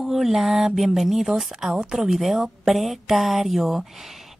Hola, bienvenidos a otro video precario.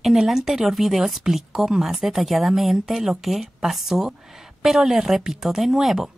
En el anterior video explico más detalladamente lo que pasó, pero le repito de nuevo.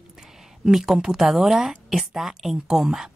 Mi computadora está en coma,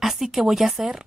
así que voy a hacer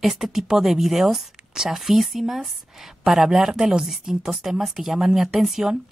este tipo de videos chafísimas para hablar de los distintos temas que llaman mi atención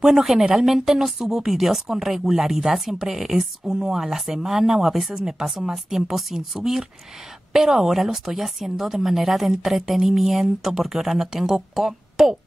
bueno, generalmente no subo videos con regularidad, siempre es uno a la semana o a veces me paso más tiempo sin subir, pero ahora lo estoy haciendo de manera de entretenimiento porque ahora no tengo copo.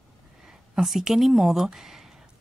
Así que ni modo.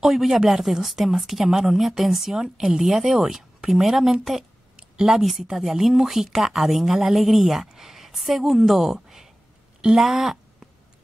Hoy voy a hablar de dos temas que llamaron mi atención el día de hoy. Primeramente, la visita de Aline Mujica a Venga la Alegría. Segundo, la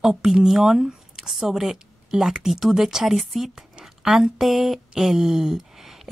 opinión sobre la actitud de Charisit ante el,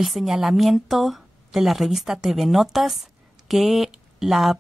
señalamiento de la revista TV Notas que la,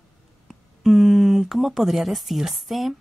mm, ¿cómo podría decirse?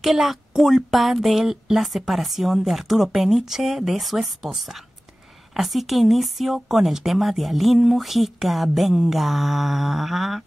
Que la culpa de la separación de Arturo Peniche de su esposa. Así que inicio con el tema de Aline Mujica. Venga.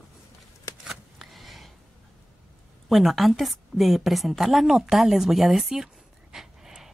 Bueno, antes de presentar la nota, les voy a decir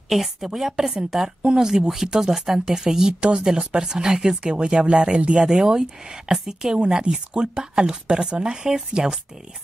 este voy a presentar unos dibujitos bastante fellitos de los personajes que voy a hablar el día de hoy, así que una disculpa a los personajes y a ustedes.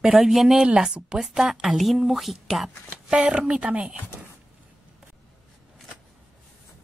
Pero ahí viene la supuesta Aline Mujica. Permítame.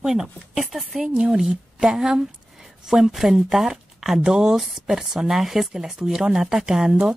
Bueno, esta señorita fue a enfrentar a dos personajes que la estuvieron atacando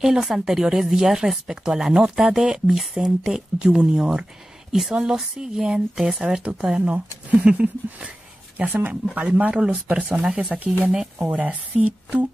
en los anteriores días respecto a la nota de Vicente Jr y son los siguientes. A ver, tú todavía no. ya se me palmaron los personajes. Aquí viene Horacito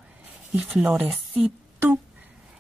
y Florecito,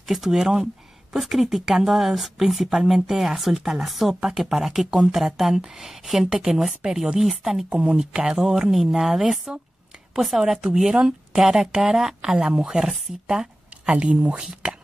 que estuvieron pues criticando principalmente a Suelta la Sopa, que para qué contratan gente que no es periodista, ni comunicador, ni nada de eso. Pues ahora tuvieron cara a cara a la mujercita Aline Mujica.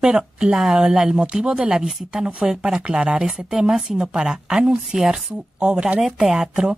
Pero el motivo de la visita no fue para aclarar ese tema, sino para anunciar su obra de teatro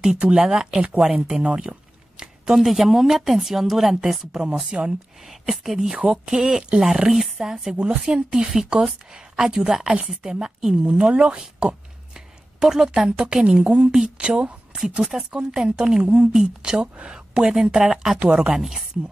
titulada El Cuarentenorio. Donde llamó mi atención durante su promoción es que dijo que la risa, según los científicos, ayuda al sistema inmunológico. Por lo tanto, que ningún bicho, si tú estás contento, ningún bicho puede entrar a tu organismo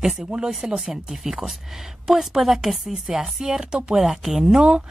que según lo dicen los científicos. Pues pueda que sí sea cierto, pueda que no,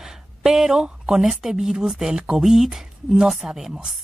pero con este virus del COVID no sabemos.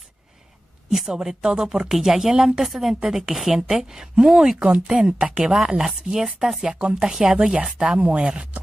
Y sobre todo porque ya hay el antecedente de que gente muy contenta que va a las fiestas se ha contagiado y ya está muerto.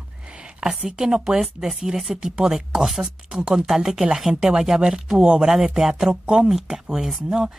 Así que no puedes decir ese tipo de cosas con tal de que la gente vaya a ver tu obra de teatro cómica. Pues no,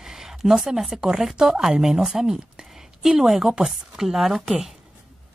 no se me hace correcto, al menos a mí. Y luego, pues claro que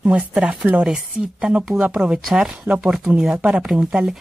nuestra florecita no pudo aprovechar la oportunidad para preguntarle,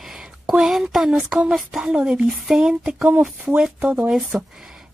cuéntanos cómo está lo de Vicente, cómo fue todo eso.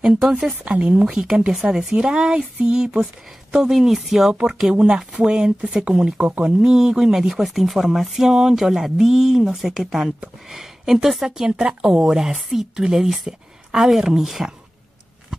Entonces Aline Mujica empieza a decir, ay, sí, pues todo inició porque una fuente se comunicó conmigo y me dijo esta información, yo la di, no sé qué tanto. Entonces aquí entra Horacito y le dice, a ver, mija,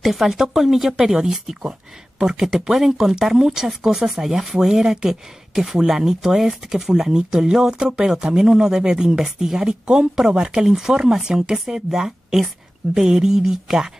te faltó colmillo periodístico, porque te pueden contar muchas cosas allá afuera, que, que fulanito este, que fulanito el otro, pero también uno debe de investigar y comprobar que la información que se da es verídica.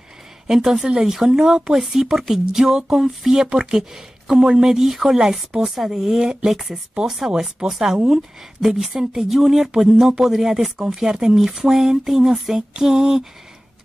Entonces le dijo, no, pues sí, porque yo confié, porque como él me dijo la esposa de él, la ex esposa o esposa aún de Vicente Junior, pues no podría desconfiar de mi fuente y no sé qué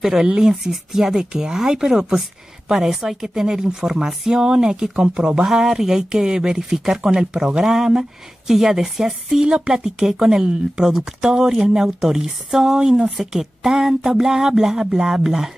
pero él insistía de que, ay, pero pues para eso hay que tener información, hay que comprobar y hay que verificar con el programa. Y ella decía, sí, lo platiqué con el productor y él me autorizó y no sé qué tanto, bla, bla, bla, bla.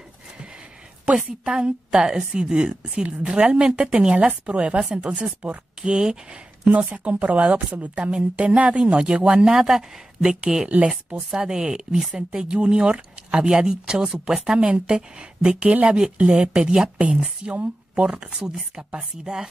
Pues si tanta, si, si realmente tenía las pruebas, entonces ¿por qué no se ha comprobado absolutamente nada y no llegó a nada de que la esposa de Vicente Junior había dicho supuestamente de que le, le pedía pensión por su discapacidad.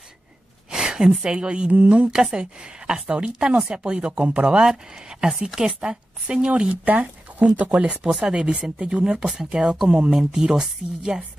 en serio, y nunca se, hasta ahorita no se ha podido comprobar. Así que esta señorita, junto con la esposa de Vicente Junior, pues han quedado como mentirosillas.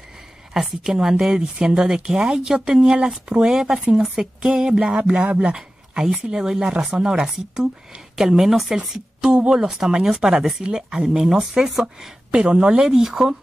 Así que no ande diciendo de que, ay, yo tenía las pruebas y no sé qué, bla, bla, bla. ahí sí le doy la razón ahora sí tú, que al menos él sí tuvo los tamaños para decirle al menos eso, pero no le dijo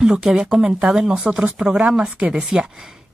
lo que había comentado en los otros programas que decía,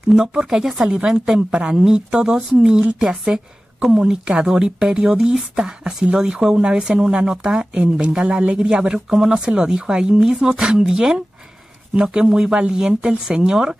no porque haya salido en tempranito 2000 te hace comunicador y periodista. Así lo dijo una vez en una nota en Venga la Alegría. A ver cómo no se lo dijo ahí mismo también. No que muy valiente el señor.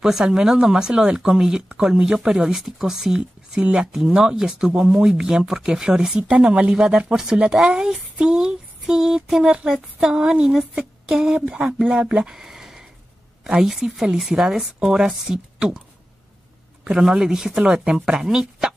Pues al menos nomás lo del colmillo, periodístico sí, sí le atinó y estuvo muy bien porque Florecita nomás le iba a dar por su lado. Ay, sí, sí, tienes razón y no sé qué, bla, bla, bla. Ahí sí, felicidades, ahora sí tú. Pero no le dijiste lo de tempranito.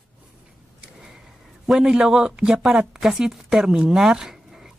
Bueno, y luego ya para casi terminar,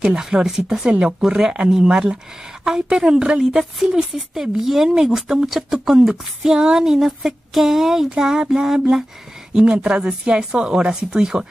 que la florecita se le ocurre animarla. Ay, pero en realidad sí lo hiciste bien, me gustó mucho tu conducción y no sé qué, y bla, bla, bla. Y mientras decía eso, tú dijo,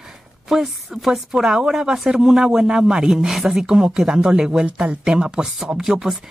pues, pues por ahora va a ser una buena marinés, así como que dándole vuelta al tema, pues obvio, pues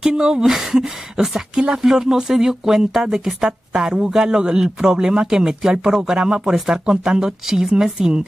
que no, o sea, que la flor no se dio cuenta de que esta taruga, lo, el problema que metió al programa por estar contando chismes sin,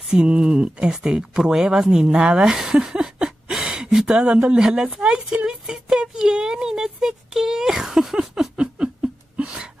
sin, este, pruebas ni nada. Estaba dándole a las, ay, si lo hiciste bien y no sé qué.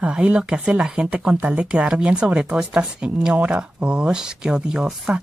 ay, lo que hace la gente con tal de quedar bien, sobre todo esta señora. ¡Oh, qué odiosa!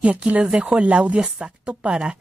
Y aquí les dejo el audio exacto para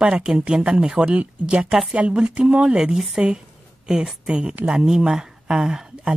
para que entiendan mejor. Ya casi al último le dice, este, la anima a, a.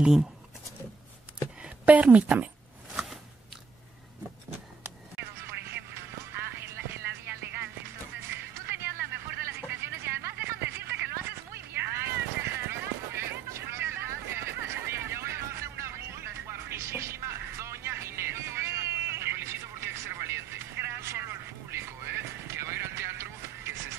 Permítame.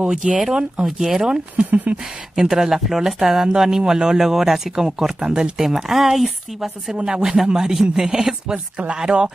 ¿Oyeron? ¿Oyeron? Mientras la flor le está dando ánimo, luego, luego Horacio como cortando el tema. Ay, sí, vas a ser una buena marinés. Pues claro.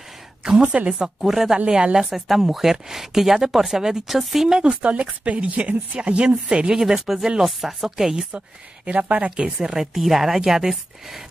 ¿Cómo se les ocurre darle alas a esta mujer que ya de por sí había dicho, sí me gustó la experiencia? Y en serio, y después del osazo que hizo, era para que se retirara ya de,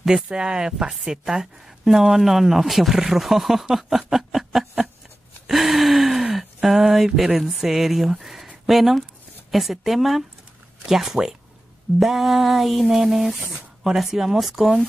de esa faceta. No, no, no, qué horror. Ay, pero en serio. Bueno, ese tema ya fue. Bye, nenes. Ahora sí vamos con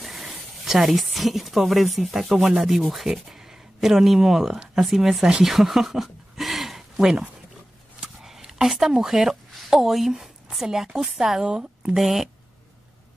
Charisi, pobrecita como la dibujé. Pero ni modo, así me salió. bueno, a esta mujer hoy se le ha acusado de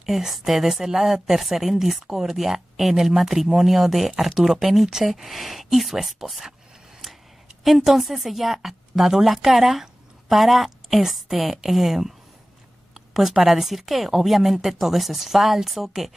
este de ser la tercera en discordia en el matrimonio de Arturo Peniche y su esposa. Entonces ella ha dado la cara para este, eh, pues para decir que obviamente todo eso es falso, que,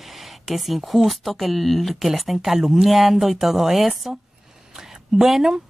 que es injusto, que, que le estén calumniando y todo eso. Bueno,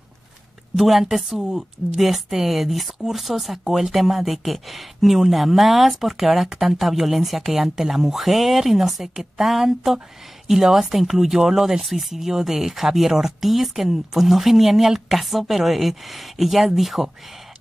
durante su este discurso sacó el tema de que ni una más porque ahora tanta violencia que hay ante la mujer y no sé qué tanto y luego hasta incluyó lo del suicidio de Javier Ortiz que pues no venía ni al caso pero eh, ella dijo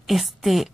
este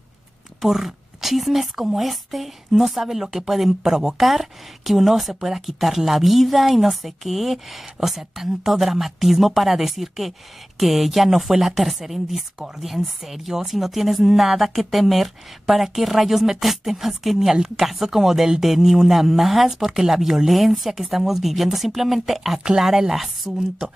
por chismes como este, no sabe lo que pueden provocar, que uno se pueda quitar la vida y no sé qué, o sea, tanto dramatismo para decir que, que ella no fue la tercera en discordia, en serio, si no tienes nada que temer, ¿para qué rayos metes temas que ni al caso como del de ni una más? Porque la violencia que estamos viviendo simplemente aclara el asunto.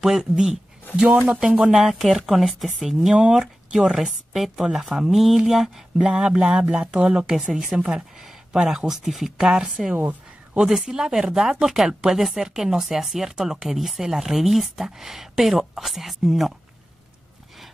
Pues di, yo no tengo nada que ver con este señor, yo respeto la familia, bla, bla, bla, todo lo que se dicen para, para justificarse o, o decir la verdad, porque puede ser que no sea cierto lo que dice la revista, pero, o sea, no.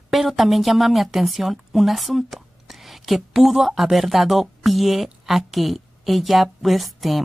Pero también llama mi atención un asunto que pudo haber dado pie a que ella, este,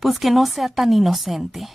pues que no sea tan inocente,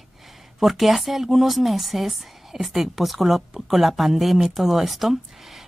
porque hace algunos meses este, pues con, con la pandemia y todo esto,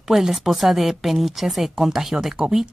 pues la esposa de Peniche se contagió de COVID.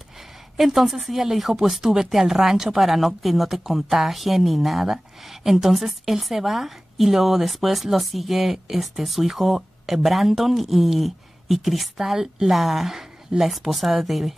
Entonces ella le dijo, pues tú vete al rancho para no, que no te contagie ni nada. Entonces él se va y luego después lo sigue este, su hijo eh, Brandon y, y Cristal, la, la esposa de,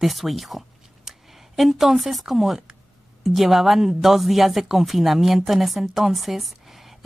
de su hijo. Entonces, como llevaban dos días de confinamiento en ese entonces,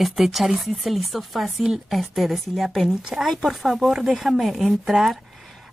este Charisi se le hizo fácil este decirle a Peniche, ay por favor déjame entrar,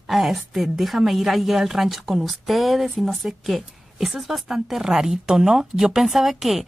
a este, déjame ir ahí al rancho con ustedes y no sé qué. Eso es bastante rarito, ¿no? Yo pensaba que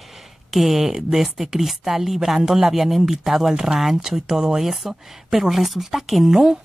que de este Cristal y Brandon la habían invitado al rancho y todo eso, pero resulta que no,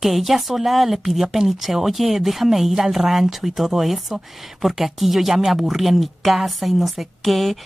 que ella sola le pidió a Peniche, oye, déjame ir al rancho y todo eso, porque aquí yo ya me aburrí en mi casa y no sé qué,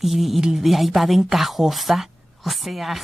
y, de ahí va de encajosa, o sea,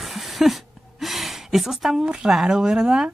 eso está muy raro, ¿verdad?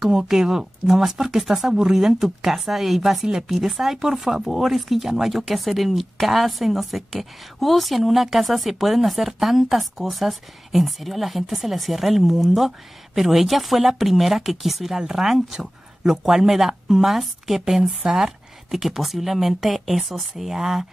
como que nomás porque estás aburrida en tu casa y vas y le pides, ay, por favor, es que ya no hay yo qué hacer en mi casa y no sé qué. Uh, si en una casa se pueden hacer tantas cosas, en serio a la gente se le cierra el mundo, pero ella fue la primera que quiso ir al rancho, lo cual me da más que pensar de que posiblemente eso sea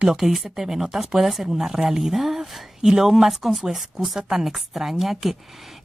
lo que dice TV Notas puede ser una realidad. Y luego más con su excusa tan extraña que,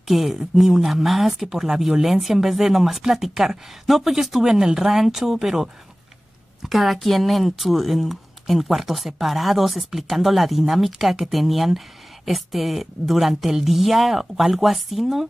que ni una más, que por la violencia, en vez de nomás platicar. No, pues yo estuve en el rancho, pero cada quien en su, en, en cuartos separados, explicando la dinámica que tenían este durante el día o algo así, ¿no?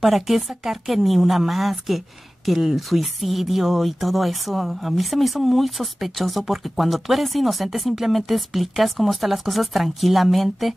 ¿Para qué sacar que ni una más, que, que el suicidio y todo eso, a mí se me hizo muy sospechoso porque cuando tú eres inocente simplemente explicas cómo están las cosas tranquilamente.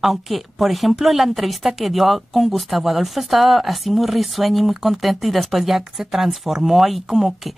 Aunque, por ejemplo, la entrevista que dio con Gustavo Adolfo estaba así muy risueño y muy contento y después ya se transformó ahí como que,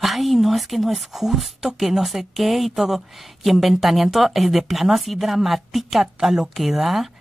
ay, no, es que no es justo, que no sé qué y todo. Y en Ventaneando es de plano así dramática a lo que da.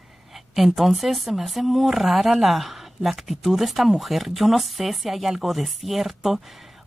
Entonces se me hace muy rara la, la actitud de esta mujer. Yo no sé si hay algo de cierto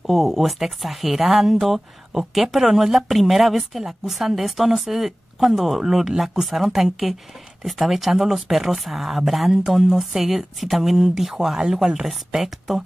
o, está exagerando o qué, pero no es la primera vez que la acusan de esto. No sé cuando lo, la acusaron tan que le estaba echando los perros a Brandon. No sé si también dijo algo al respecto.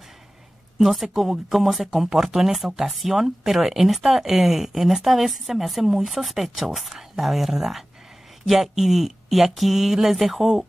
No sé cómo, se comportó en esa ocasión, pero en esta, eh, en esta vez se me hace muy sospechosa, la verdad. Y, y aquí les dejo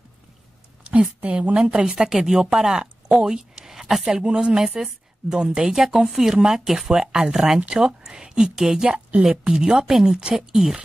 este, una entrevista que dio para hoy, hace algunos meses, donde ella confirma que fue al rancho y que ella le pidió a Peniche ir.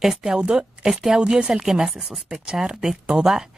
Este audio, este audio es el que me hace sospechar de toda,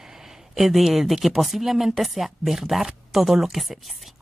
eh, de, de que posiblemente sea verdad todo lo que se dice.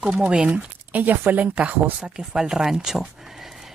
Como ven, ella fue la encajosa que fue al rancho.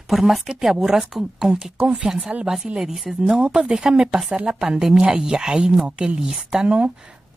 Por más que te aburras, con, qué confianza vas y le dices, no, pues déjame pasar la pandemia y ay, no, qué lista, ¿no?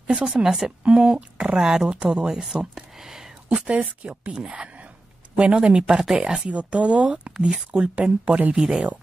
Eso se me hace muy raro todo eso. ¿Ustedes qué opinan? Bueno, de mi parte ha sido todo. Disculpen por el video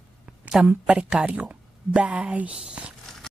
tan precario. Bye.